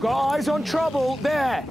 Guys on trouble. There.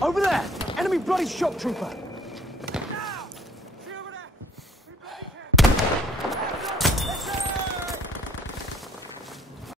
Over there! Enemy bloody shock trooper!